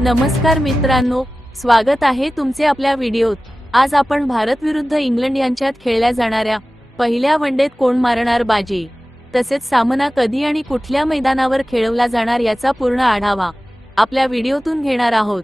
नमस्कार मित्रांनो स्वागत आहे तुमचे आपल्या व्हिडिओत. आज आपण भारत विरुद्ध इंग्लंड यांच्यात खेळल्या जाणाऱ्या पहिल्या वनडेत कोण मारणार बाजी? तसेच सामना कधी आणि कुठल्या मैदानावर खेळवला जाणार याचा पूर्ण आढावा आपल्या व्हिडिओतून घेणार आहोत.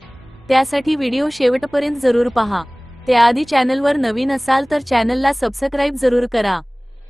त्यासाठी व्हिडिओ शेवटपर्यंत जरूर पहा. त्याआधी चॅनलवर नवीन असाल तर चॅनलला सबस्क्राईब जरूर करा.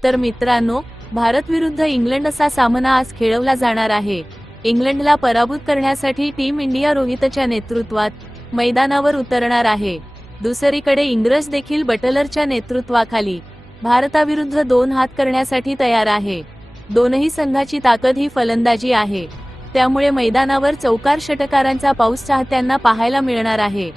तर मित्रांनो भारत विरुद्ध इंग्लंड असा सामना आज खेळवला जाणार आहे. इंग्लंडला पराभूत करण्यासाठी टीम इंडिया रोहितच्या नेतृत्वात मैदानावर उतरणार आहे. दुसरीकडे इंग्रज देखील बटलरच्या नेतृत्वाखाली भारताविरुद्ध दोन हात करण्यासाठी तयार आहे. दोनही संघाची ताकद ही फलंदाजी आहे. त्यामुळे मैदानावर चौकार षटकारांचा पाऊस चाहत्यांना पाहायला मिळणार आहे.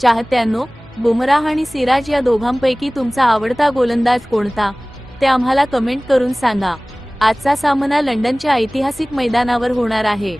चाहत्यांनो बुमराह आणि सिराज या दोघांपैकी तुमचा आवडता गोलंदाज कोणता? ते आम्हाला कमेंट करून सांगा. आजचा सामना लंडनच्या ऐतिहासिक मैदानावर होणार आहे.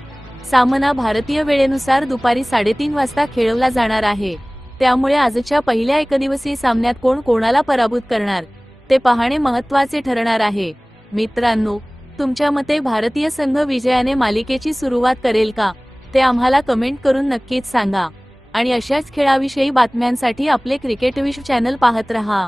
सामना भारतीय वेळेनुसार दुपारी साडेतीन वाजता खेळवला जाणार आहे. त्यामुळे आजच्या पहिल्या एकदिवसीय सामन्यात कोण कोणाला पराभूत करणार ते पाहणे महत्त्वाचे ठरणार आहे. मित्रांनो तुमच्या मते भारतीय संघ विजयाने मालिकेची सुरुवात करेल का ते आम्हाला कमेंट करून नक्कीच सांगा. आणि अशाच खेळाविषयी बातम्यांसाठी आपले क्रिकेट विश्व चॅनल पाहत रहा.